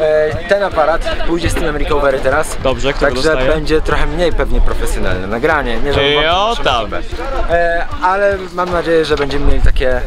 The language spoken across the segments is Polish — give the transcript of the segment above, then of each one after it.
E, ten aparat pójdzie z tym recovery teraz. Dobrze, kto Także dostaje? będzie trochę mniej pewnie profesjonalne nagranie. Nie, żeby wam Jo, tu tam. E, ale mam nadzieję, że będziemy mieli takie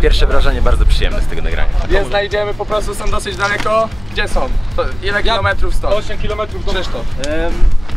pierwsze wrażenie bardzo przyjemne z tego nagrania. Nie znajdziemy, po prostu są dosyć daleko. Gdzie są? To ile kilometrów stąd? 8 km do Krzysztof.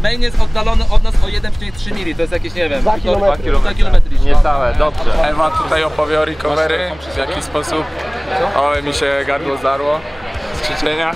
Main jest oddalony od nas o 1,3 mili, to jest jakieś, nie wiem, 2 km. 2 km. Niecałe, dobrze. Ewa tutaj opowie o recovery, w jaki sposób o, mi się gardło zdarło z krzyczenia.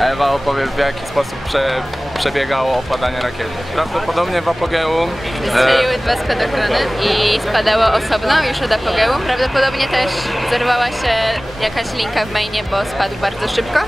Ewa opowie w jaki sposób prze, przebiegało opadanie rakiety. Prawdopodobnie w apogeum e, Strzeliły dwa spadochrony i spadało osobno już od apogeum. Prawdopodobnie też zerwała się jakaś linka w mainie, bo spadł bardzo szybko.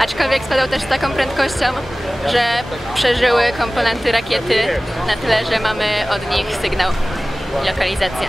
Aczkolwiek spadał też z taką prędkością, że przeżyły komponenty rakiety na tyle, że mamy od nich sygnał i lokalizację.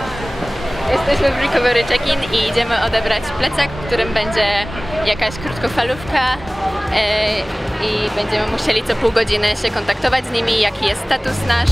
Jesteśmy w recovery check-in i idziemy odebrać plecak, w którym będzie jakaś krótkofalówka e, i będziemy musieli co pół godziny się kontaktować z nimi, jaki jest status nasz.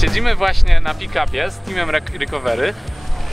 Siedzimy właśnie na pick-upie z teamem Rec- Recovery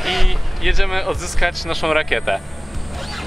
i jedziemy odzyskać naszą rakietę.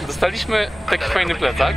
Dostaliśmy taki fajny plecak.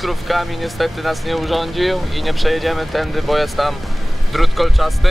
Cześć. spod z krówkami niestety nas nie urządził i nie przejedziemy tędy, bo jest tam drut kolczasty.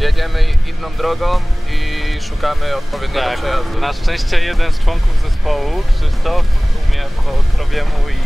Jedziemy inną drogą i szukamy odpowiedniego Tak, przejazdu. na szczęście jeden z członków zespołu, Krzysztof, umie po krowiemu i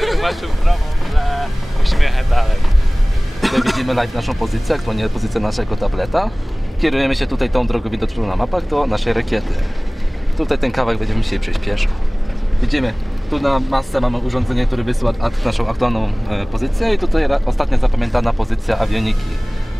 wytłumaczył prawą, że musimy jechać dalej. Tutaj widzimy live naszą pozycję, aktualnie pozycję naszego tableta. Kierujemy się tutaj tą drogą widoczną na mapach do naszej rakiety. Tutaj ten kawałek będziemy dzisiaj przyspieszył. Widzimy, tu na masce mamy urządzenie, które wysyła naszą aktualną e, pozycję i tutaj ostatnia zapamiętana pozycja awioniki.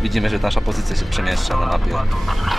Widzimy, że nasza pozycja się przemieszcza na mapie.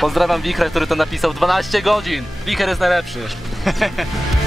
Pozdrawiam Wichra, który to napisał 12 godzin! Wicher jest najlepszy!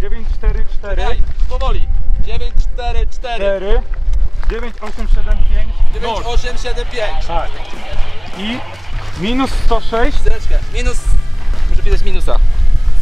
Kropka, 944 Powoli! 9, 4, 4, 4 9875 9875 Tak. I minus 106 Streczkę, minus... Muszę pisać minusa.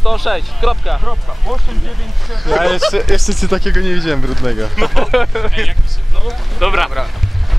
106, kropka. Kropka. 897 Ja jeszcze, jeszcze coś takiego nie widziałem brudnego. Dobra,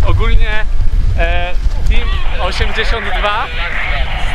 ogólnie e, Team 82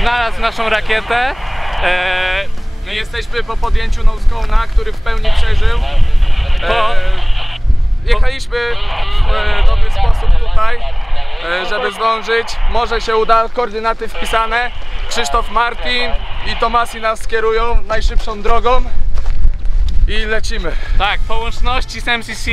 znalazł naszą rakietę. E, My jesteśmy po podjęciu Noscona, który w pełni przeżył. Po- E, jechaliśmy w e, dobry sposób tutaj, e, żeby zdążyć. Może się uda, koordynaty wpisane. Krzysztof Martin i Tomasi nas skierują najszybszą drogą i lecimy. tak, po łączności z MCC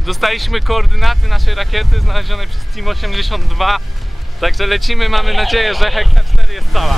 dostaliśmy koordynaty naszej rakiety znalezionej przez Team 82. Także lecimy, mamy nadzieję, że Hekta 4 jest cała.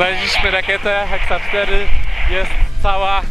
Znaleźliśmy rakietę, Hexa 4 jest cała.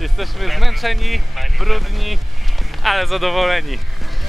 Jesteśmy zmęczeni, brudni, ale zadowoleni.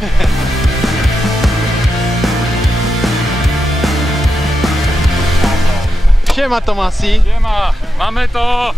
Siema Tomasi. Nie ma, mamy to!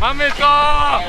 Mamy to!